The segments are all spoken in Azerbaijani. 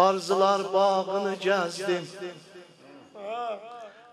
Arzular bağını gezdim.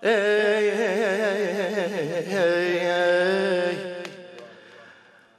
Ey, ey, ey, ey.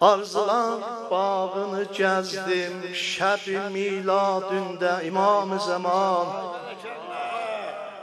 Arzulan bağını gezdim. Şebi miladünde imam zaman.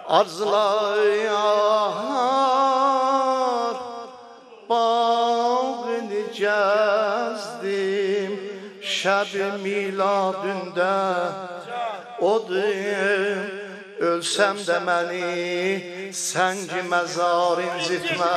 Arzulayar bağını gezdim. Şebi miladünde Odur Ölsəm də məni Səngi məzar incitməz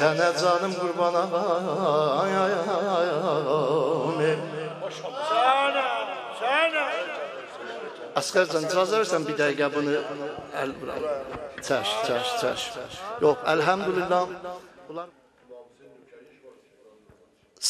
Sənə canım qurban ağayım. Asqarcan, icazə versən bir dəqiqə bunu əl bırak. Çəş, çəş, çəş. Yox, əlhəmdülillah. Bunlar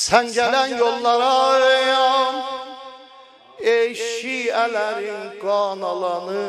Sən gələn yollara əyam Ey şiələrin qan alanı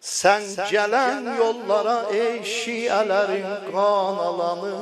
Sən gələn yollara ey şiələrin qan alanı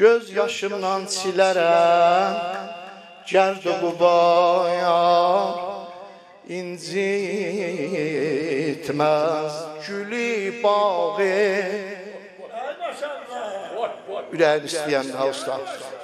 Göz yaşımdan silərəm Gərd qubaya incitməz Gülü bağı Ürəyin istəyən ha usta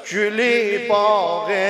Gülü bağı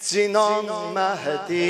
Cinan məhdi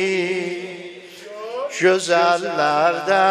Gözəllərdə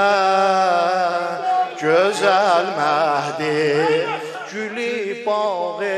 Gözəl məhdi. Gülü bağı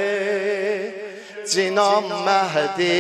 Cinan məhdi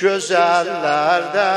Gözəllərdə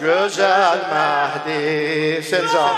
Gözəl məhdi. Sencan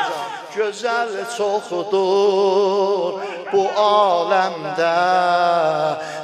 Gözəl çoxdur bu aləmdə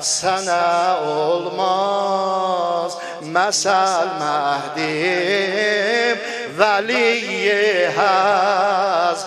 Sənə olmaz məsəl məhdim Vəliyi həzrəti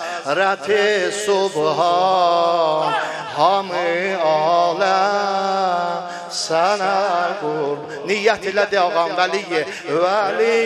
subhan Hamı aləm sənə qurb. Niyyət ilə de ağam vəliyi Vəli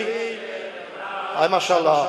Ay maşallah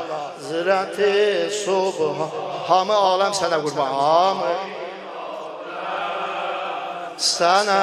Zirəti subhan Hamı aləm sənə qurban Hamı Sənə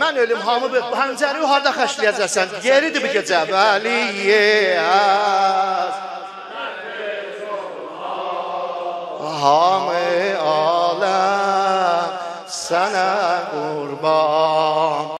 Mən ölüm hamı bu pəncəri harda xəşləyəcəksən Yeridir bu gecə. Vəliyyə Hamı aləm. Sənə qurban